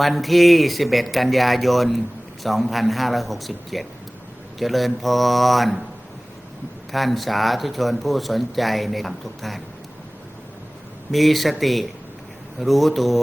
วันที่ 11 กันยายน 2567 เจริญพร ท่านสาธุชนผู้สนใจในธรรมทุกท่าน มีสติรู้ตัว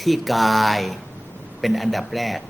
ที่กายเป็นอันดับแรก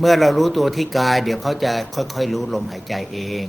เมื่อเรารู้ตัวที่กาย เดี๋ยวเขาจะค่อยๆรู้ลมหายใจเอง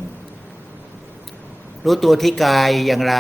รู้ตัวที่กายอย่างไร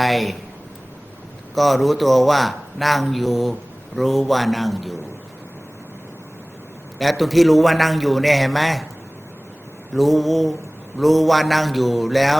ก็รู้ตัวว่านั่งอยู่ รู้ว่านั่งอยู่ และตรงที่รู้ว่านั่งอยู่เนี่ยเห็นไหมรู้รู้ว่านั่งอยู่แล้ว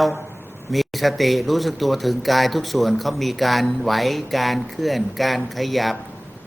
มีสติรู้สึกตัวถึงกายทุกส่วนเขามีการไหวการเคลื่อน การขยับ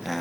อ่า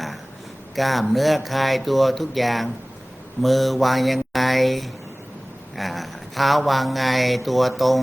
กล้ามเนื้อคลายตัวทุกอย่าง มือวางยังไงอ่าเท้าวางไงตัวตรง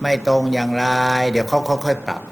ไม่ตรงอย่างไร เดี๋ยวเขาค่อยๆปรับ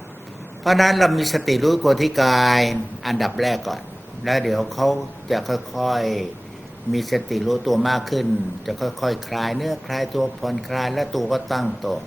เพราะนั้นเรามีสติรู้ตัวที่กายอันดับแรกก่อน แล้วเดี๋ยวเขาจะค่อยๆ มีสติรู้ตัวมากขึ้น จะค่อยๆคคลายเนื้อคลายตัวผ่อนคลายและตัวก็ตั้งตรง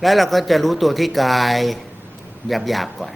แล้วเราก็จะรู้ตัวที่กายหยาบๆก่อน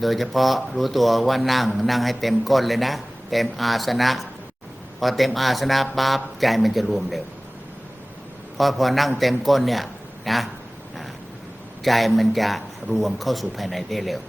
โดยเฉพาะรู้ตัวว่านั่งนั่งให้เต็มก้นเลยนะ เต็มอาสนะ พอเต็มอาสนะปั๊บใจมันจะรวมเร็วพอพอนั่งเต็มก้นเนี่ยนะ ใจมันจะรวมเข้าสู่ภายในได้เร็ว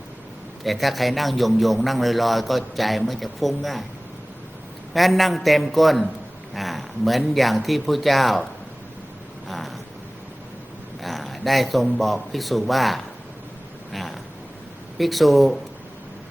แต่ถ้าใครนั่งโยงโยงนั่งลอยๆ ก็ใจมันจะฟุ้งง่ายเพราะฉะนั้นนั่งเต็มก้นเหมือนอย่างที่ผู้เจ้าได้ทรงบอกภิกษุว่าภิกษุ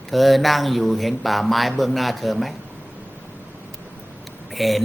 เธอนั่งอยู่เห็นป่าไม้เบื้องหน้าเธอไหม เห็น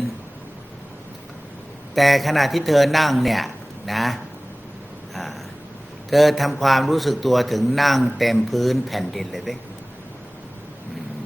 แต่ขณะที่เธอนั่งเนี่ยนะ เธอทำความรู้สึกตัวถึงนั่งเต็มพื้นแผ่นดินเลยดิอืม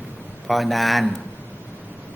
พราะนั้น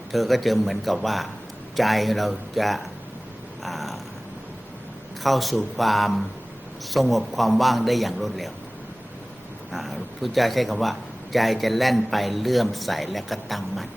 เธอก็จะเหมือนกับว่า ใจเราจะาเข้าสู่ความสงบความว่างได้อย่างรวดเร็วอ่าพระเจ้าใช้คำว่า ใจจะแล่นไปเลื่อมใสและก็ตั้งมั่น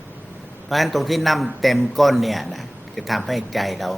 เพราะฉะนั้นตรงที่นั่งเต็มก้นเนี่ยนะจะทำให้ใจเรา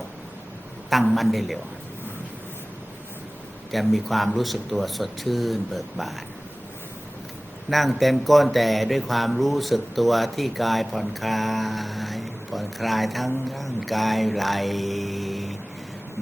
ตั้งมั่นได้เร็ว จะมีความรู้สึกตัวสดชื่นเบิกบาน นั่งเต็มก้นแต่ด้วยความรู้สึกตัวที่กายผ่อนคลาย ผ่อนคลายทั้งร่างกายไหล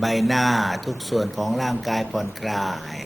ใบหน้าทุกส่วนของร่างกายผ่อนคลาย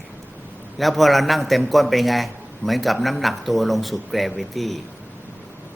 แล้วพอเรานั่งเต็มก้นเป็นไง เหมือนกับน้ำหนักตัวลงสู่ gravity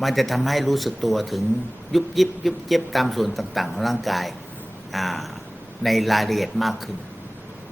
มันจะทำให้รู้สึกตัวถึงยุบยิบยุบเย็บตามส่วนต่าง ๆ ของร่างกายในรายละเอียดมากขึ้น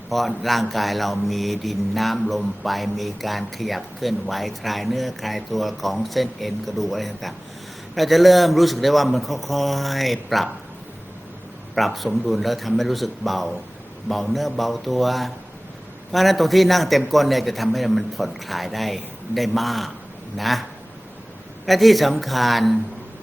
เพราะร่างกายเรามีดินน้ำลมไฟมีการขยับเคลื่อนไหวคลายเนื้อคลายตัวของเส้นเอ็นกระดูกอะไรต่างๆ เราจะเริ่มรู้สึกได้ว่ามันค่อยๆปรับ ปรับสมดุลแล้วทำให้รู้สึกเบา เบาเนื้อเบาตัว เพราะฉะนั้นตรงที่นั่งเต็มก้นเนี่ยจะทำให้มันผ่อนคลายได้ได้มากนะ และที่สำคัญ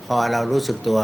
พอเรารู้สึกตัว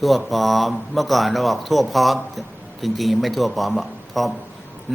ทั่วพร้อม เมื่อก่อนเราบอกทั่วพร้อม จริง ๆ ไม่ทั่วพร้อมหรอกพร้อม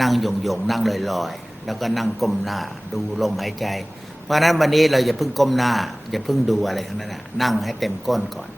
นั่งหยงยงนั่งลอยๆแล้วก็นั่งก้มหน้า ดูลมหายใจ เพราะฉะนั้นวันนี้เราอย่าเพิ่งก้มหน้าอย่าเพิ่งดูอะไรทั้งนั้นนะนั่งให้เต็มก้นก่อน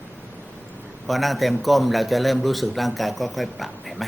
พอนั่งเต็มก้มเราจะเริ่มรู้สึกร่างกายก็ค่อยปรับเห็นไหม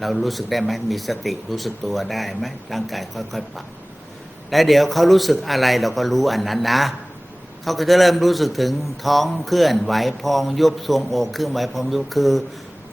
เรารู้สึกได้ไหมมีสติรู้สึกตัวได้ไหมร่างกายค่อยๆปรับแล้วเดี๋ยวเขารู้สึกอะไรเราก็รู้อันนั้นนะเขาก็จะเริ่มรู้สึกถึงท้องเคลื่อนไหวพองยุบทรวงอกเคลื่อนไหวพองยุบคือ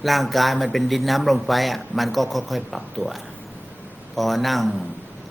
ร่างกายมันเป็นดินน้ำลมไฟอะมันก็ค่อยๆปรับตัว อนั่ง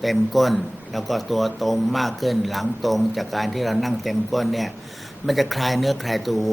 เต็มก้น แล้วก็ตัวตรงมากขึ้นหลังตรงจากการที่เรานั่งเต็มก้นเนี่ย มันจะคลายเนื้อคลายตัว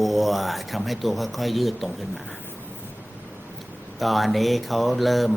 ทำให้ตัวค่อยๆยืดตรงขึ้นมา ตอนนี้เขาเริ่ม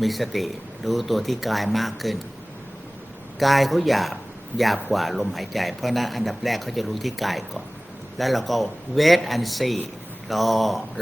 มีสติ รู้ตัวที่กายมากขึ้น กายเขาหยาบหยาบกว่าลมหายใจ เพราะฉะนั้นอันดับแรกเขาจะรู้ที่กายก่อน แล้วเราก็เวทอันซีรอ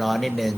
รอนิดนึง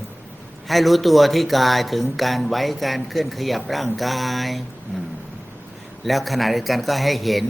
ให้รู้ตัวที่กายถึงการไว้การเคลื่อนขยับร่างกายแล้วขณะเดียวกันก็ให้เห็น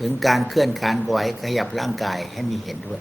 ถึงการเคลื่อนการไหวขยับร่างกายให้มีเห็นด้วย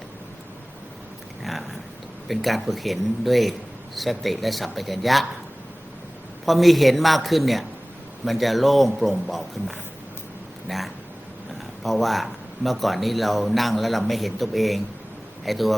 เป็นการฝึกเห็นด้วยสติและสัมปชัญญะพอมีเห็นมากขึ้นเนี่ย มันจะโล่งโปร่งเบาขึ้นมานะเพราะว่าเมื่อก่อนนี้เรานั่งแล้วเราไม่เห็นตัวเองไอตัว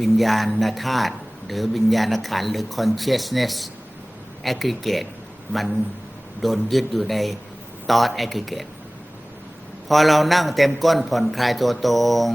วิญญาณธาตุ หรือวิญญาณขันหรือ consciousness aggregate มันโดนยึดอยู่ใน thought aggregate พอเรานั่งเต็มก้นผ่อนคลายตัวตรง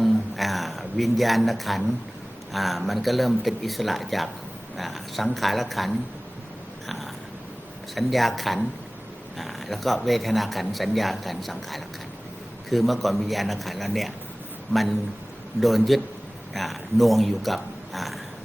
อ่าวิญญาณขันอ่ามันก็เริ่มเป็นอิสระจากสังขารขันอ่าสัญญาขันอ่าแล้วก็เวทนาขันสัญญาขันสังขารขันคือเมื่อก่อนวิญญาณขันแล้วเนี่ยมันโดนยึดหน่วงอยู่กับ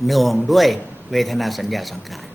หน่วงด้วยเวทนาสัญญาสังขาร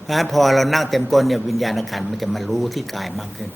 เพราะฉะนั้นพอเรานั่งเต็มก้นเนี่ยวิญญาณขันมันจะมารู้ที่กายมากขึ้น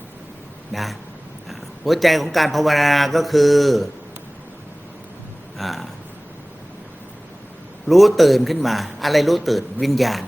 นะหัวใจของการภาวนาก็คืออรู้ตื่นขึ้นมา อะไรรู้ตื่นวิญญาณ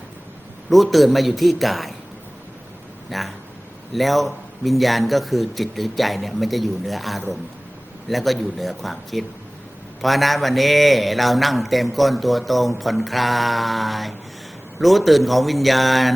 รู้ตื่นมาอยู่ที่กายนะแล้ววิญญาณก็คือจิตหรือใจเนี่ยมันจะอยู่เหนืออารมณ์ แล้วก็อยู่เหนือความคิด เพราะนั้นวันนี้เรานั่งเต็มก้นตัวตรงผ่อนคลาย รู้ตื่นของวิญญาณ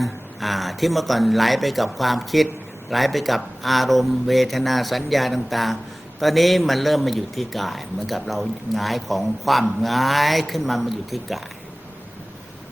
ที่เมื่อก่อนไหลไปกับความคิด ไหลไปกับอารมณ์เวทนาสัญญาต่างๆ ตอนนี้มันเริ่มมาอยู่ที่กาย เหมือนกับเราหงายของความหงายขึ้นมามาอยู่ที่กาย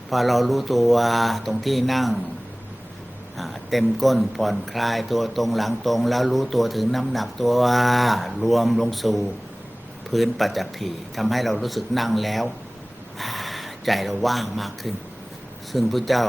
พอเรารู้ตัวตรงที่นั่งเต็มก้นผ่อนคลายตัวตรงหลังตรง แล้วรู้ตัวถึงน้ำหนักตัวรวมลงสู่ พื้นปัจจพีทำให้เรารู้สึกนั่งแล้ว ใจเราว่างมากขึ้น ซึ่งพระเจ้า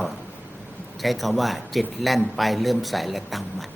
ใช้คำว่า จิตแล่นไปเลื่มใสและตั้งมั่น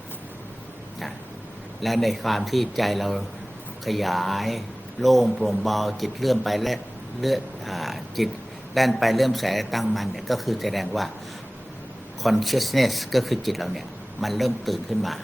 ะและในความที่ใจเราขยายโล่งโปร่งเบา จิตเลื่อมไปและเลื่อจิตแล่นไปเลื่มใสและตั้งมั่นเนี่ยก็คือแสดงว่า consciousness ก็คือจิตเราเนี่ย มันเริ่มตื่นขึ้นมา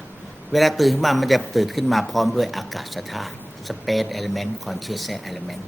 เวลาตื่นขึ้นมามันจะตื่นขึ้นมาพร้อมด้วยอากาศธาตุ space element consciousness element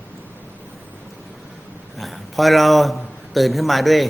อพอเราตื่นขึ้นมาด้วย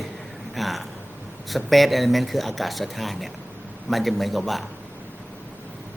สเปซเอลิเมนต์คืออากาศธาตุเนี่ย มันจะเหมือนกับว่า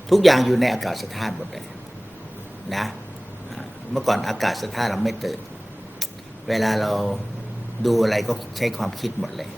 ทุกอย่างอยู่ในอากาศธาตุหมดเลยนะเมื่อก่อนอากาศธาตุเราไม่ตื่น เวลาเราดูอะไรก็ใช้ความคิดหมดเลย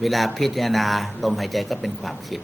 เวลาพิจารณาลมหายใจก็เป็นความคิด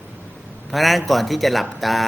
เพราะฉะนั้นก่อนที่จะหลับตา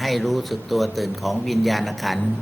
ให้รู้สึกตัวตื่นของวิญญาณขันธ์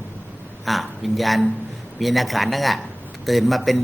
อะวิญญาณวิญญาณขันนั่นอะตื่นมาเป็น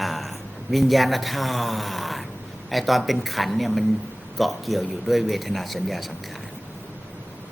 อ่าวิญญาณธาตุไอตอนเป็นขันเนี่ยมันเกาะเกี่ยวอยู่ด้วยเวทนาสัญญาสังขาร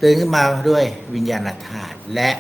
ตื่นขึ้นมาด้วยวิญญาณธาตุและ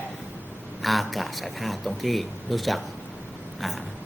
อากาศธาตุตรงที่รู้จัก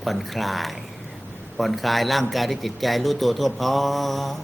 ผ่อนคลายผ่อนคลายร่างกายที่จิตใจรู้ตัวทั่วพร้อม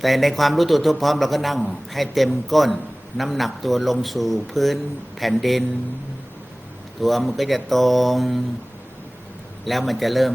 แต่ในความรู้ตัวทั่วพร้อมเราก็นั่งให้เต็มก้น น้ำหนักตัวลงสู่พื้นแผ่นดิน ตัวมันก็จะตรง แล้วมันจะเริ่ม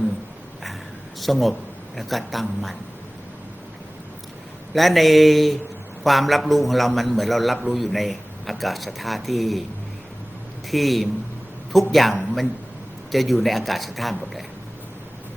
สงบแล้วก็ตั้งมัน่นและในความรับรู้ของเรามันเหมือนเรารับรู้อยู่ในอากาศธาตุที่ที่ทุกอย่างมันจะอยู่ในอากาศธาตุหมดเลย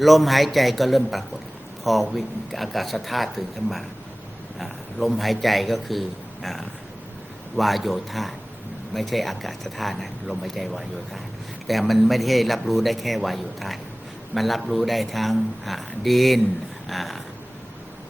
ลมหายใจก็เริ่มปรากฏ พอวิอากาศธาตุตื่นขึ้นมาลมหายใจก็คืออาวาโยธาต ไม่ใช่อากาศธาตุนะลมหายใจวาโยธาตุแต่มันไม่ได้รับรู้ได้แค่วาโยธาตุมันรับรู้ได้ทั้งดิน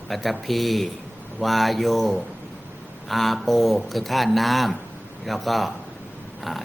ปัจพี วาโย อาโป คือธาตุน้ำแล้วก็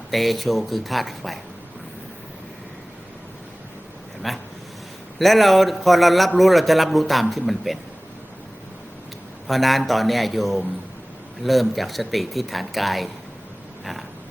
เตโชคือธาตุไฟเห็นไหมแล้วเราพอเรารับรู้เราจะรับรู้ตามที่มันเป็น เพราะนั้นตอนนี้โยมเริ่มจากสติที่ฐานกาย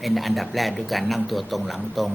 เป็นอันดับแรกด้วยการนั่งตัวตรงหลังตรง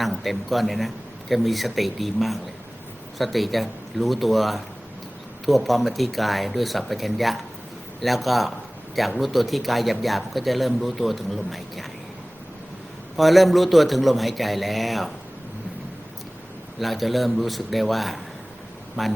นั่งเต็มก้อนเลยนะ จะมีสติดีมากเลย สติจะรู้ตัวทั่วพร้อมมาที่กายด้วยสัพพัญญะ แล้วก็จากรู้ตัวที่กายหยาบๆก็จะเริ่มรู้ตัวถึงลมหายใจ พอเริ่มรู้ตัวถึงลมหายใจแล้ว เราจะเริ่มรู้สึกได้ว่ามัน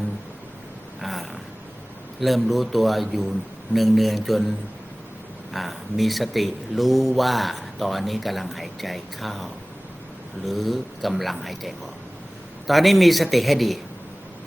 เริ่มรู้ตัวอยู่เนืองๆจน มีสติรู้ว่าตอนนี้กำลังหายใจเข้า หรือกำลังหายใจออก ตอนนี้มีสติให้ดี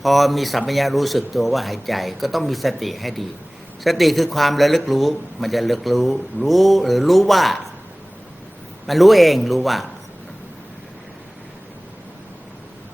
พอมีสัมปญะรู้สึกตัวว่าหายใจก็ต้องมีสติให้ดี สติคือความระลึกรู้ มันจะระลึกรู้ รู้หรือรู้ว่า มันรู้เองรู้ว่า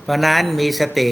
เพราะนั้นมีสติ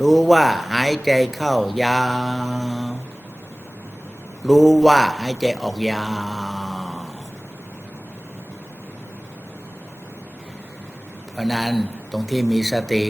รู้ว่าหายใจเข้ายาว รู้ว่าหายใจออกยาว เพราะนั้นตรงที่มีสติ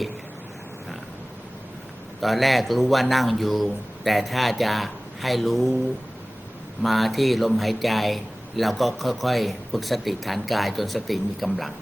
ตอนแรกรู้ว่านั่งอยู่ แต่ถ้าจะให้รู้มาที่ลมหายใจ เราก็ค่อยๆฝึกสติฐานกายจนสติมีกำลัง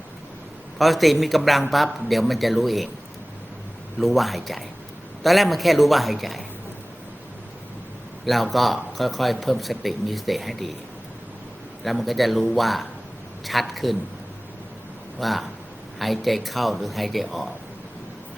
พอสติมีกำลังปั๊บเดี๋ยวมันจะรู้เอง รู้ว่าหายใจ ตอนแรกมันแค่รู้ว่าหายใจ เราก็ค่อยๆ เพิ่มสติมีสติให้ดี แล้วมันก็จะรู้ว่าชัดขึ้น ว่าหายใจเข้าหรือหายใจออก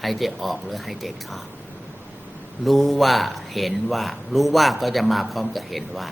หายใจออกหรือหายใจเข้า รู้ว่าเห็นว่า รู้ว่าก็จะมาพร้อมกับเห็นว่า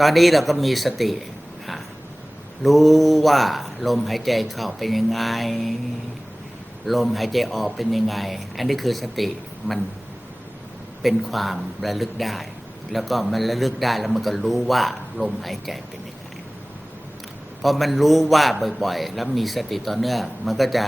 ตอนนี้เราก็มีสติอ่ารู้ว่าลมหายใจเข้าเป็นยังไง ลมหายใจออกเป็นยังไง อันนี้คือสติมันเป็นความระลึกได้ แล้วก็มันระลึกได้แล้วมันก็รู้ว่าลมหายใจเป็นยังไงพอมันรู้ว่าบ่อยๆ แล้วมีสติต่อเนื่องมันก็จะ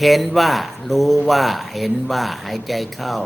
เห็นว่ารู้ว่าเห็นว่าหายใจเข้า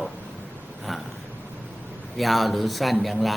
อ่ายาวหรือสั้นอย่างไร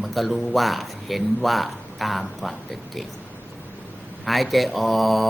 มันก็รู้ว่าเห็นว่าตามความเป็นจริงหายใจอ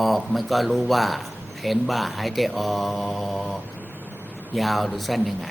อกมันก็รู้ว่า เห็นว่าหายใจออก ยาวหรือสั้นยังไง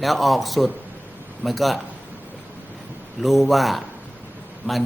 แล้วออกสุดมันก็ รู้ว่ามัน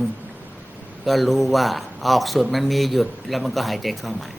ก็รู้ว่าออกสุดมันมีหยุด แล้วมันก็หายใจเข้าใหม่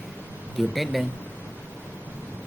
หยุดนิดนึง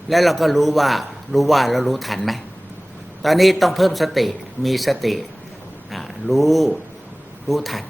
แล้วเราก็รู้ว่ารู้ว่าเรารู้ทันไหม ตอนนี้ต้องเพิ่มสติมีสติรู้รู้ทัน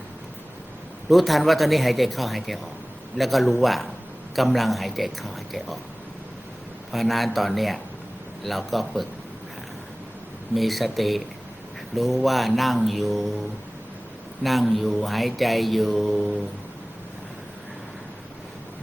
รู้ทันว่าตอนนี้หายใจเข้าหายใจออก แล้วก็รู้ว่ากำลังหายใจเข้าหายใจออก เพราะนั้นตอนเนี้ยเราก็ฝึกมีสติ รู้ว่านั่งอยู่ นั่งอยู่หายใจอยู่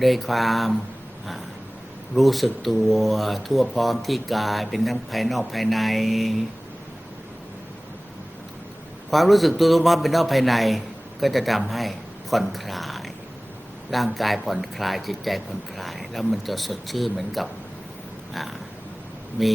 ด้วยความรู้สึกตัวทั่วพร้อมที่กายเป็นทั้งภายนอกภายใน ความรู้สึกตัวทั่วพร้อมเป็นนอกภายใน ก็จะทำให้ผ่อนคลาย ร่างกายผ่อนคลายจิตใจผ่อนคลาย แล้วมันจะสดชื่นเหมือนกับมี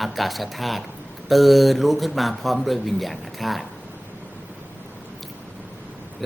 อากาศธาตุ ตื่นรู้ขึ้นมาพร้อมด้วยวิญญาณธาตุ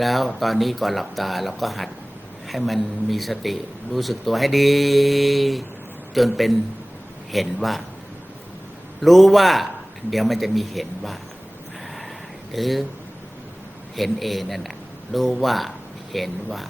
แล้วตอนนี้ก่อนหลับตาเราก็หัดให้มันมีสติรู้สึกตัวให้ดี จนเป็นเห็นว่า รู้ว่า เดี๋ยวมันจะมีเห็นว่า หรือเห็นเองนั่นแหะรู้ว่าเห็นว่า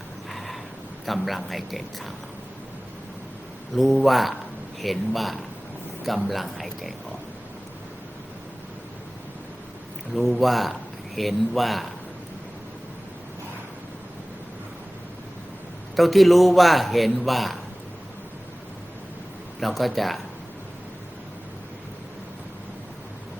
กำลังหายใจเข้ารู้ว่าเห็นว่ากำลังหายใจออก รู้ว่าเห็นว่าตรงที่รู้ว่าเห็นว่า เราก็จะ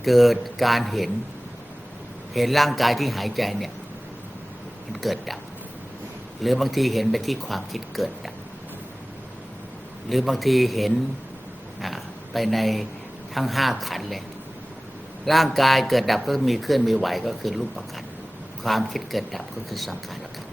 เกิดการเห็น เห็นร่างกายที่หายใจเนี่ย มันเกิดดับ หรือบางทีเห็นไปที่ความคิดเกิดดับ หรือบางทีเห็นไปในทั้งห้าขันเลย ร่างกายเกิดดับก็มีเคลื่อนมีไหวก็คือรูปประกัน ความคิดเกิดดับก็คือสังขารกัน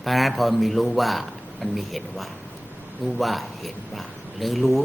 เพราะฉะนั้นพอมีรู้ว่ามันมีเห็นว่า รู้ว่าเห็นว่า หรือรู้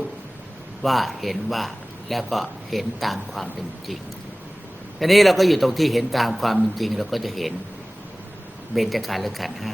ว่าเห็นว่า แล้วก็เห็นตามความเป็นจริงทีนี้เราก็อยู่ตรงที่เห็นตามความเป็นจริง เราก็จะเห็นเบญจขันธ์หรือขันธ์ห้า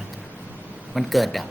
มันเกิดดับ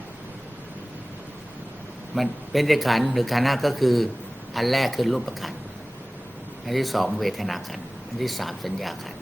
มันเบญจขันธ์หรือขันธ์ห้าก็คือ อันแรกคือรูปขันธ์ อันที่สองเวทนาขันอันที่สามสัญญาขัน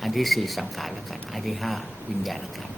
อันที่สี่สังขารขันอันที่ห้าวิญญาณขันธ์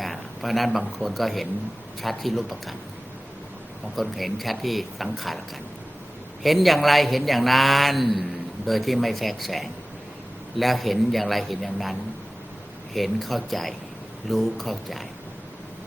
อ่าเพราะนั้นบางคนก็เห็นชัดที่รูปขันบางคนเห็นชัดที่สังขารกันเห็นอย่างไรเห็นอย่างนั้น โดยที่ไม่แทรกแซงแล้วเห็นอย่างไรเห็นอย่างนั้น เห็นเข้าใจ รู้เข้าใจ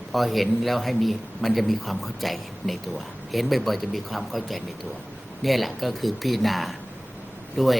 พอเห็นแล้วให้มีมันจะมีความเข้าใจในตัว เห็นบ่อยๆจะมีความเข้าใจในตัว นี่แหละก็คือพิจารณาด้วย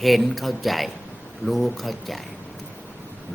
เห็นเข้าใจ รู้เข้าใจ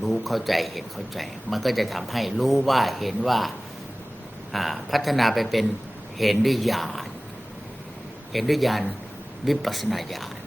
รู้เข้าใจเห็นเข้าใจ มันก็จะทำให้รู้ว่าเห็นว่าพัฒนาไปเป็นเห็นด้วยญาณเห็นด้วยญาณวิปัสสนาญาณ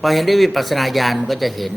พอเห็นด้วยวิปัสสนาญาณมันก็จะเห็น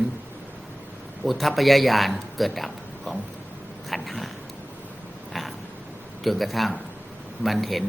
อุทพยญาณเกิดดับของขันห้าจนกระทั่งมันเห็น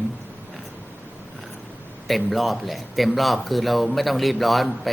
เต็มรอบเลยเต็มรอบคือเราไม่ต้องรีบร้อนไป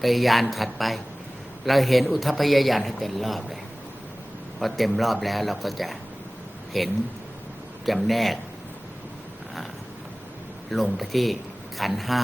ไปยานถัดไป เราเห็นอุทพยญาณให้เต็มรอบเลยพอเต็มรอบแล้วเราก็จะเห็นจำแนกลงไปที่ขันห้า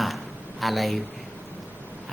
อะไร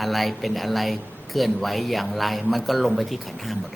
อะไรเป็นอะไรเคลื่อนไหวอย่างไร มันก็ลงไปที่ขันห้าหมด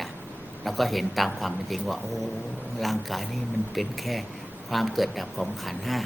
นะเราก็เห็นตามความเป็นจริงว่า โอ้ร่างกายนี่มันเป็นแค่ความเกิดดับของขันห้า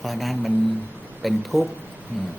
เพราะนั้นมันเป็นทุกข์ม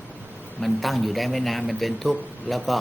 มันตั้งอยู่ได้ไม่นานมันเป็นทุกข์แล้วก็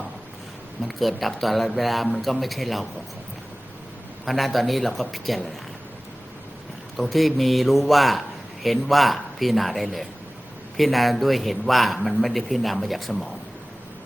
มันเกิดดับตลอดเวลามันก็ไม่ใช่เราของของเราเพราะนั้นตอนนี้เราก็พิจารณาตรงที่มีรู้ว่าเห็นว่าพิจารณาได้เลย พิจารณาด้วยเห็นว่ามันไม่ได้พิจารณามาจากสมอง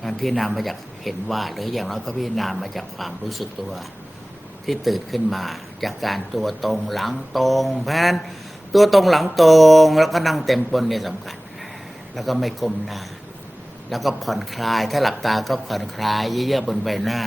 มันพิจารณามาจากเห็นว่า หรืออย่างน้อยก็พิจารณามาจากความรู้สึกตัวที่ตื่นขึ้นมา จากการตัวตรงหลังตรง เพราะฉะนั้น ตัวตรงหลังตรงแล้วก็นั่งเต็มปนเนี่ยสำคัญ แล้วก็ไม่ก้มหน้า แล้วก็ผ่อนคลาย ถ้าหลับตาก็ผ่อนคลายเยอะๆบนใบหน้า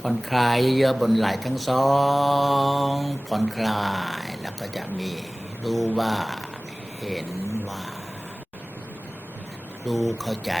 ผ่อนคลายเยอะๆบนไหล่ทั้งสองผ่อนคลายแล้วก็จะมีรู้ว่าเห็นว่ารู้เข้าใจ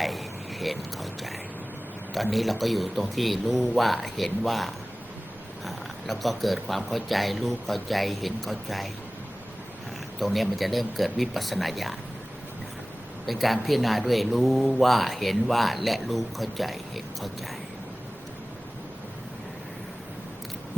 เห็นเข้าใจ ตอนนี้เราก็อยู่ตรงที่รู้ว่าเห็นว่าแล้วก็เกิดความเข้าใจ รู้เข้าใจเห็นเข้าใจ ตรงนี้มันจะเริ่มเกิดวิปัสสนาญาณเป็นการพิจารณาด้วยรู้ว่าเห็นว่าและรู้เข้าใจเห็นเข้าใจ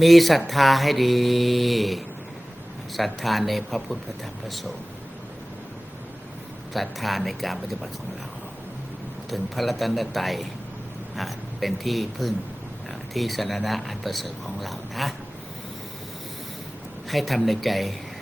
มีศรัทธาให้ดีศรัทธาในพระพุทธพระธรรมพระสงฆ์ศรัทธาในการปฏิบัติของเรา ถึงพระรัตนตรัยเป็นที่พึ่งที่สรณะอันประเสริฐของเรานะ ให้ทำในใจ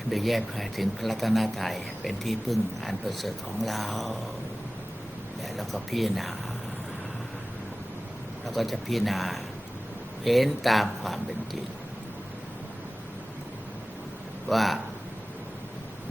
โดยแยกภายถึงพระรัตนตรัยเป็นที่พึ่งอันประเสริฐของเราแล้วก็พิจารณาแล้วก็จะพิจารณาเห็นตามความเป็นจริงว่า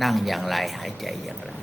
นั่งอย่างไรหายใจอย่างไร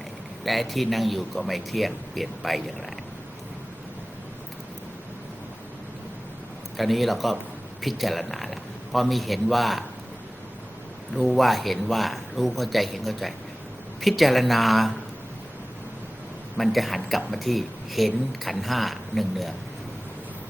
และที่นั่งอยู่ก็ไม่เที่ยงเปลี่ยนไปอย่างไรตอนนี้เราก็พิจารณาแล้วพอมีเห็นว่า รู้ว่าเห็นว่า รู้เข้าใจเห็นเข้าใจ พิจารณา มันจะหันกลับมาที่เห็นขันห้าหนึ่งเนือง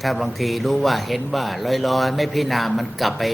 ถ้าบางทีรู้ว่าเห็นว่าลอยๆ ไม่พิจารณามันกลับไป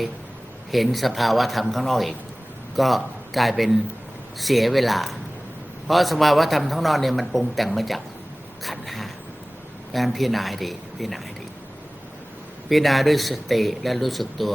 เห็นสภาวะธรรมข้างนอกอีก ก็กลายเป็นเสียเวลา เพราะสภาวะธรรมข้างนอกเนี่ยมันปรุงแต่งมาจากขันห้าดังนั้นพิจารณาให้ดีพิจารณาให้ดี พิจารณาด้วยสติและรู้สึกตัว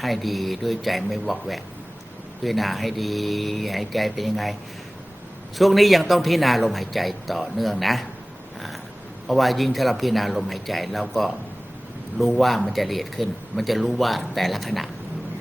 ให้ดีด้วยใจไม่วอกแวกพิจารณาให้ดีหายใจเป็นยังไง ช่วงนี้ยังต้องพิจารณาลมหายใจต่อเนื่องนะเพราะว่ายิ่งถ้าเราพิจารณาลมหายใจเราก็รู้ว่ามันจะละเอียดขึ้น มันจะรู้ว่าแต่ละขณะ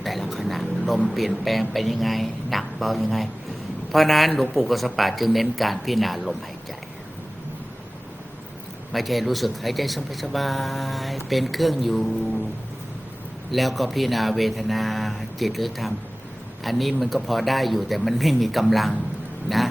แต่ละขณะลมเปลี่ยนแปลงไปยังไง หนักเบายังไง เพราะนั้นหลวงปู่กสปาจึงเน้นการพิจารณาลมหายใจ ไม่ใช่รู้สึกหายใจสบายๆเป็นเครื่องอยู่ แล้วก็พิจารณาเวทนาจิตหรือธรรม อันนี้มันก็พอได้อยู่แต่มันไม่มีกำลังนะ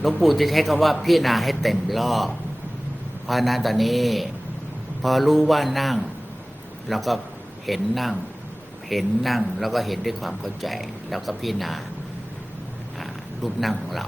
หลวงปู่จะใช้คำว่าพิจารณาให้เต็มรอบเพราะนั้นตอนนี้ พอรู้ว่านั่งเราก็เห็นนั่ง เห็นนั่งแล้วก็เห็นด้วยความเข้าใจ แล้วก็พิจารณารูปนั่งของเรา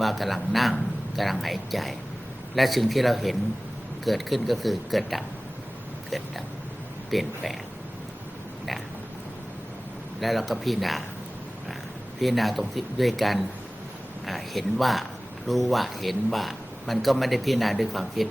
ว่ากำลังนั่งกำลังหายใจ และสิ่งที่เราเห็นเกิดขึ้นก็คือเกิดดับ เกิดดับ เปลี่ยนแปลง แล้วเราก็พิจารณาพิจารณาตรงที่ด้วยกันเห็นว่ารู้ว่าเห็นว่า มันก็ไม่ได้พิจารณาด้วยความคิด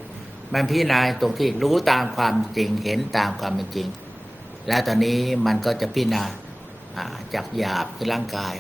มันพิจารณาตรงที่รู้ตามความจริงเห็นตามความเป็นจริง แล้วตอนนี้มันก็จะพิจารณาอ่าจากหยาบคือร่างกาย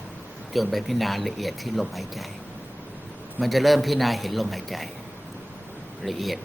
จนไปพิจารณาละเอียดที่ลมหายใจ มันจะเริ่มพิจารณาเห็นลมหายใจ ละเอียด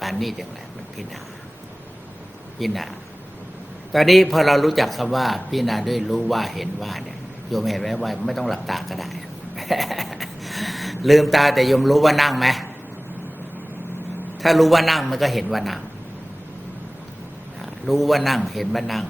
ปานนี้อย่างไรมันพิจารณาพิจารณา ตอนนี้พอเรารู้จักคำว่าพิจารณาด้วยรู้ว่าเห็นว่าเนี่ยโยมเห็นไหมว่าไม่ต้องหลับตาก็ได้ ลืมตาแต่โยมรู้ว่านั่งไหมถ้ารู้ว่านั่งมันก็เห็นว่านั่งรู้ว่านั่งเห็นว่านั่ง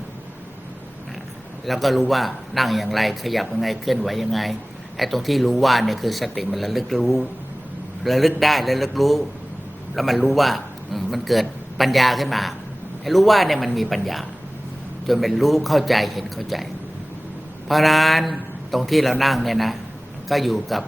แล้วก็รู้ว่านั่งอย่างไร ขยับยังไงเคลื่อนไหวยังไงไอ้ตรงที่รู้ว่าเนี่ยคือสติมันระลึกรู้ระลึกได้ระลึกรู้ แล้วมันรู้ว่ามมันเกิดปัญญาขึ้นมาให้รู้ว่าเนี่ยมันมีปัญญา จนเป็นรู้เข้าใจเห็นเข้าใจ เพราะนั้นตรงที่เรานั่งเนี่ยนะ ก็อยู่กับ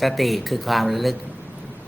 สติคือความระลึก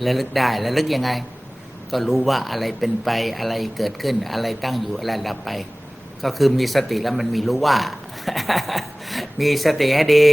ระลึกได้ระลึกยังไง ก็รู้ว่าอะไรเป็นไปอะไรเกิดขึ้น อะไรตั้งอยู่อะไรดับไป ก็คือมีสติแล้วมันมีรู้ว่า มีสติให้ดี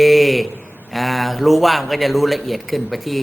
รู้ว่ามันก็จะรู้ละเอียดขึ้นไปที่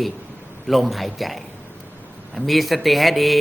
ลมหายใจ มีสติให้ดี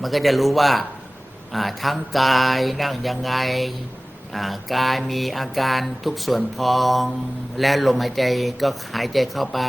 มันก็จะรู้ว่า ทั้งกายนั่งยังไงกายมีอาการทุกส่วนพอง และลมหายใจก็หายใจเข้าไป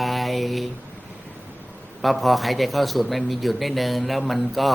พอพอหายใจเข้าสูดมันมีหยุดนิดนึงแล้วมันก็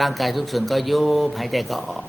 ร่างกายทุกส่วนก็ยุบหายใจก็ออก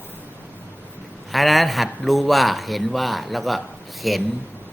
อันนั้นหัดรู้ว่าเห็นว่าแล้วก็เห็น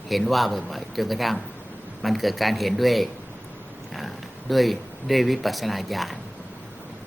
เห็นว่าบ่อยๆจนกระทั่งมันเกิดการเห็นด้วยด้วยด้วยวิปัสสนาญาณ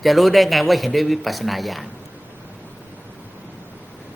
จะรู้ได้ไงว่าเห็นด้วยวิปัสสนาญาณ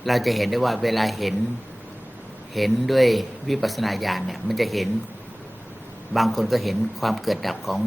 เราจะเห็นได้ว่าเวลาเห็นเห็นด้วยวิปัสสนาญาณเนี่ย มันจะเห็นบางคนก็เห็นความเกิดดับของ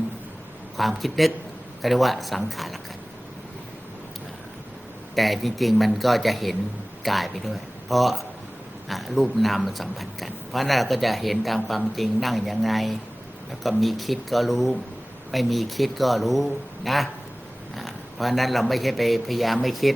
ความคิดนึกก็เรียกว่าสังขารกัน แต่จริง ๆ มันก็จะเห็นกายไปด้วย เพราะรูปนามมันสัมพันธ์กัน เพราะนั้นเราก็จะเห็นตามความจริงนั่งยังไง แล้วก็มีคิดก็รู้ ไม่มีคิดก็รู้นะ เพราะนั้นเราไม่ใช่ไปพยายามไม่คิด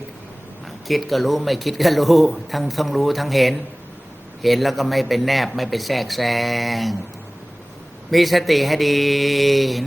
คิดก็รู้ไม่คิดก็รู้ ทั้งทั้งรู้ทั้งเห็น เห็นแล้วก็ไม่เป็นแนบไม่ไปแทรกแซงมีสติให้ดี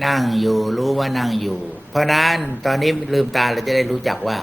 นั่งอยู่รู้ว่านั่งอยู่ เพราะนั้นตอนนี้ลืมตาเราจะได้รู้จักว่า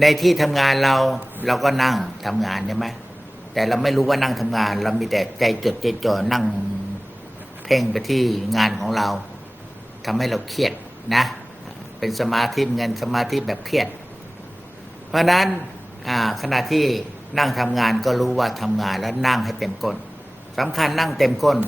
ในที่ทำงานเราเราก็นั่งทำงานใช่ไหมแต่เราไม่รู้ว่านั่งทำงาน เรามีแต่ใจจดใจจ่อนั่งเพ่งไปที่งานของเราทำให้เราเครียดนะ เป็นสมาธิเงินสมาธิแบบเครียด เพราะนั้นขณะที่นั่งทำงานก็รู้ว่าทำงานแล้วนั่งให้เต็มก้นสำคัญนั่งเต็มก้น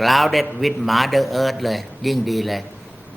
grounded with mother earth เลย ยิ่งดีเลย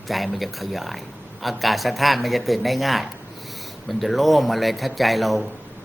ใจมันจะขยาย อากาศสะท้านมันจะตื่นได้ง่าย มันจะโล่งมาเลยถ้าใจเรา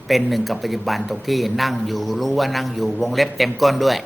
เป็นหนึ่งกับปัจจุบันตรงที่นั่งอยู่รู้ว่านั่งอยู่วงเล็บเต็มก้นด้วย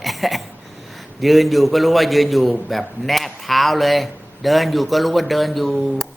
ยืนอยู่ก็รู้ว่ายืนอยู่แบบแนบเท้าเลย เดินอยู่ก็รู้ว่าเดินอยู่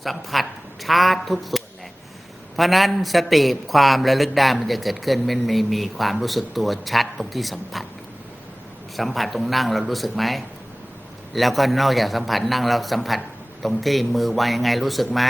สัมผัสชาร์จทุกส่วน เพราะนั้นสติความระลึกได้มันจะเกิดขึ้นมันมีมีความรู้สึกตัวชัดตรงที่สัมผัส สัมผัสตรงนั่งเรารู้สึกไหมแล้วก็นอกจากสัมผัสนั่งเราสัมผัสตรงที่มือวางยังไงรู้สึกไหม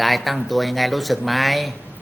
กายตั้งตัวยังไงรู้สึกไหม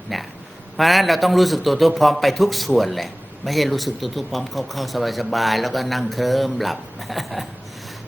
เนี่ยเพราะฉะนั้นเราต้องรู้สึกตัวทุกพร้อมไปทุกส่วนเลยไม่ใช่รู้สึกตัวทุกพร้อมเข้าๆสบายๆแล้วก็นั่งเคลิ้มหลับ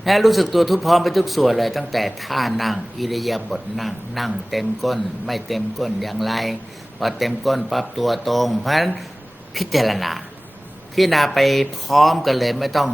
นะรู้สึกตัวทุกพร้อมไปทุกส่วนเลย ตั้งแต่ท่านั่ง อิริยาบถนั่ง นั่งเต็มก้น ไม่เต็มก้นอย่างไรพอเต็มก้นปั๊บตัวตรง เพราะฉะนั้นพิจารณา พิจารณาไปพร้อมกันเลยไม่ต้อง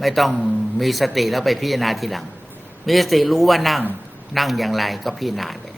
ไม่ต้องมีสติแล้วไปพิจารณาทีหลัง มีสติรู้ว่านั่ง นั่งอย่างไรก็พิจารณาเลย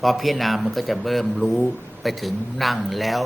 พอพิจารณามันก็จะเริ่มรู้ไปถึงนั่งแล้ว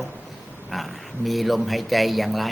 มีลมหายใจอย่างไร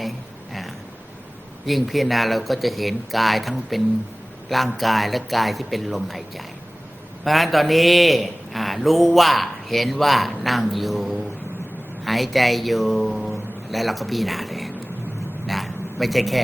อ่า ยิ่งพิจารณาเราก็จะเห็นกายทั้งเป็นร่างกายและกายที่เป็นลมหายใจ เพราะฉะนั้นตอนนี้รู้ว่าเห็นว่านั่งอยู่ หายใจอยู่ แล้วเราก็พิจารณาเลยนะไม่ใช่แค่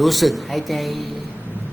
รู้สึกหายใจ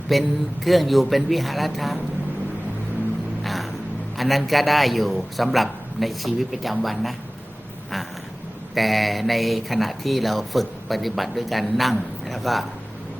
เป็นเครื่องอยู่เป็นวิหารธรรมอันนั้นก็ได้อยู่สำหรับในชีวิตประจำวันนะแต่ในขณะที่เราฝึกปฏิบัติด้วยการนั่งแล้วก็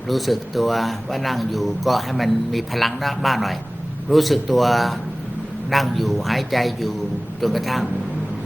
รู้สึกตัวว่านั่งอยู่ก็ให้มันมีพลังนะมากหน่อย รู้สึกตัวนั่งอยู่หายใจอยู่จนกระทั่ง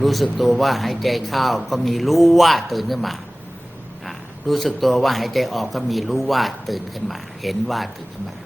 รู้สึกตัวว่าหายใจเข้าก็มีรู้ว่าตื่นขึ้นมาอ่ารู้สึกตัวว่าหายใจออกก็มีรู้ว่าตื่นขึ้นมา เห็นว่าตื่นขึ้นมา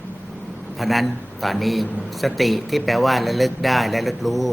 เพราะนั้นตอนนี้สติที่แปลว่าระลึกได้และระลึกรู้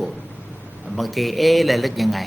บางทีเอ๊ะระลึกยังไง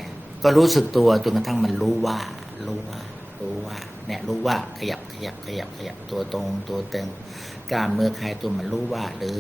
ก็รู้สึกตัวจนกระทั่งมันรู้ว่า รู้ว่า รู้ว่า เนี่ยรู้ว่าขยับ ยับขยับขยับตัวตรงตัวเตึงกล้ามเมื่อคลายตัวมันรู้ว่า หรือ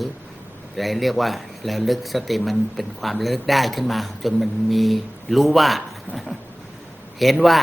อะไรเรียกว่าระลึกสติมันเป็นความระลึกได้ขึ้นมา จนมันมีรู้ว่า เห็นว่า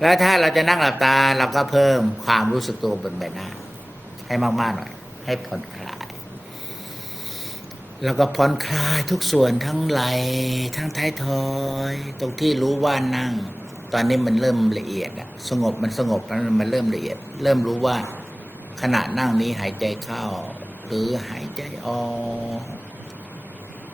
แล้วถ้าเราจะนั่งหลับตา เราก็เพิ่มความรู้สึกตัวบนใบหน้า ให้มากๆหน่อย ให้ผ่อนคลาย แล้วก็ผ่อนคลายทุกส่วนทั้งไหล่ทั้งท้ายทอย ตรงที่รู้ว่านั่ง ตอนนี้มันเริ่มละเอียดอะสงบมันสงบแล้วมันเริ่มละเอียด เริ่มรู้ว่าขณะนั่งนี้หายใจเข้า หรือหายใจออก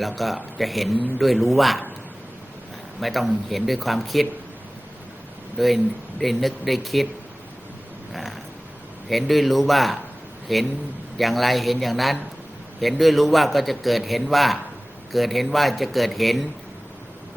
แล้วก็จะเห็นด้วยรู้ว่า ไม่ต้องเห็นด้วยความคิด ด้วยด้วยนึกด้วยคิด เห็นด้วยรู้ว่า เห็นอย่างไรเห็นอย่างนั้น เห็นด้วยรู้ว่าก็จะเกิดเห็นว่า เกิดเห็นว่าจะเกิดเห็น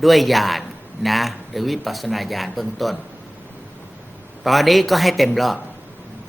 ด้วยญาณนะ หรือวิปัสสนาญาณเบื้องต้น ตอนนี้ก็ให้เต็มรอบ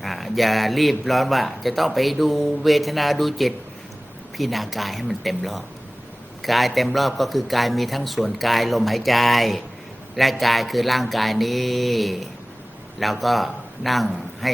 ออย่ารีบร้อนว่า จะต้องไปดูเวทนาดูจิตพิจารณากายให้มันเต็มรอบ กายเต็มรอบก็คือกายมีทั้งส่วนกายลมหายใจ และกายคือร่างกายนี้เราก็นั่งให้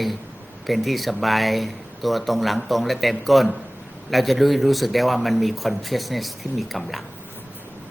เป็นที่สบายตัวตรงหลังตรงและเต็มก้น เราจะรู้รู้สึกได้ว่ามันมี consciousness ที่มีกำลัง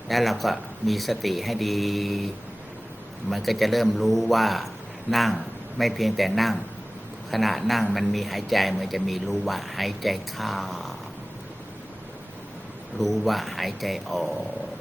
แล้วเราก็มีสติให้ดี มันก็จะเริ่มรู้ว่านั่งไม่เพียงแต่นั่ง ขณะนั่งมันมีหายใจมันจะมีรู้ว่าหายใจเข้ารู้ว่าหายใจออก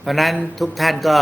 เพราะนั้นทุกท่านก็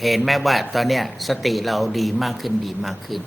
เห็นไหมว่าตอนเนี้ยสติเราดีมากขึ้นดีมากขึ้น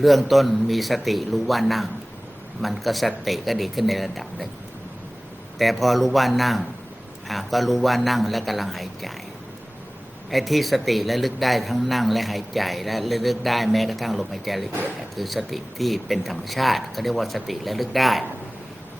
เรื่องต้นมีสติรู้ว่านั่ง มันก็สติก็ดีขึ้นในระดับหนึ่งแต่พอรู้ว่านั่ง ก็รู้ว่านั่งและกำลังหายใจไอ้ที่สติและลึกได้ทั้งนั่งและหายใจ และระลึกได้แม้กระทั่งลมหายใจละเอียดคือสติที่เป็นธรรมชาติเขาเรียกว่าสติและลึกได้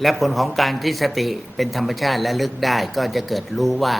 และผลของการที่สติเป็นธรรมชาติและลึกได้ก็จะเกิดรู้ว่า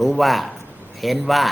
รู้ว่าเห็นว่า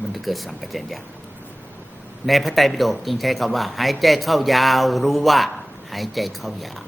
มันจะเกิดสัมปชัญญะในพระไตรปิฎกจึงใช้คำว่า หายใจเข้ายาว รู้ว่า หายใจเข้ายาว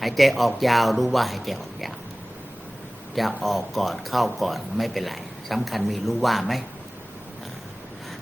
หายใจออกยาวรู้ว่าหายใจออกยาว จะออกก่อนเข้าก่อนไม่เป็นไรสำคัญมีรู้ว่าไหม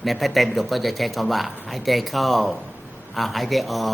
ในพระไตรปิฎกก็จะใช้คำว่า หายใจเข้าอาหายใจออ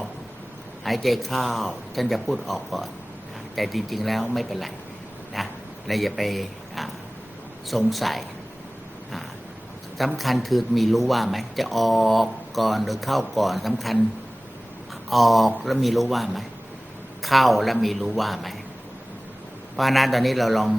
กหายใจเข้าท่านจะพูดออกก่อน แต่จริง ๆแล้วไม่เป็นไรนะเราอย่าไปสงสัยอ่าสำคัญคือมีรู้ว่าไหมจะออกก่อนหรือเข้าก่อนสำคัญออกแล้วมีรู้ว่าไหมเข้าแล้วมีรู้ว่าไหม เพราะนั้นตอนนี้เราลอง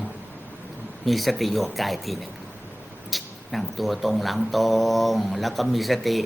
มีสติโยกกายทีหนึ่งนั่งตัวตรงหลังตรง แล้วก็มีสติ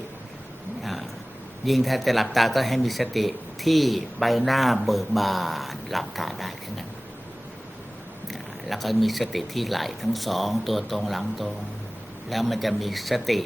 ยิ่งถ้าจะหลับตาก็ให้มีสติที่ใบหน้าเบิกบานหลับตาได้แค่นั้นแล้วก็มีสติที่ไหลทั้งสอง ตัวตรงหลังตรง แล้วมันจะมีสติ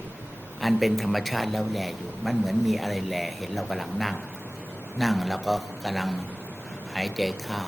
อันเป็นธรรมชาติแล้วแลอยู่ มันเหมือนมีอะไรแลเห็นเรากำลังนั่ง นั่งแล้วก็กำลังหายใจเข้า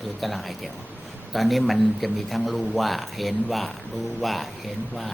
หรือกำลังหายใจออกตอนนี้มันจะมีทั้งรู้ว่าเห็นว่า รู้ว่าเห็นว่า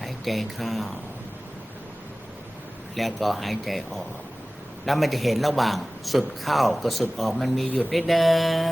หายใจเข้า แล้วก็หายใจออก แล้วมันจะเห็นระหว่างสุดเข้ากับสุดออกมันมีหยุดนิดนึง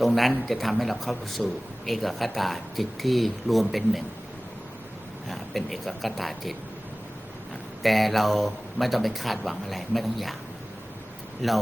ตรงนั้นจะทำให้เราเข้าสู่ เอกคตาจิตที่รวมเป็นหนึ่งเป็นเอกคตาจิต แต่เราไม่ต้องไปคาดหวังอะไร ไม่ต้องอยาก เรา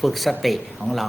ฝึกสติของเรา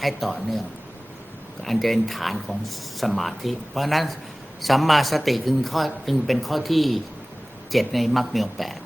ให้ต่อเนื่อง อันจะเป็นฐานของสมาธิ เพราะนั้นสัมมาสติจึงข้อจึงเป็นข้อที่เจ็ดในมรรคมีองแปด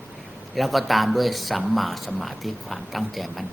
แล้วก็ตามด้วยสัมมาสมาธิความตั้งใจมัน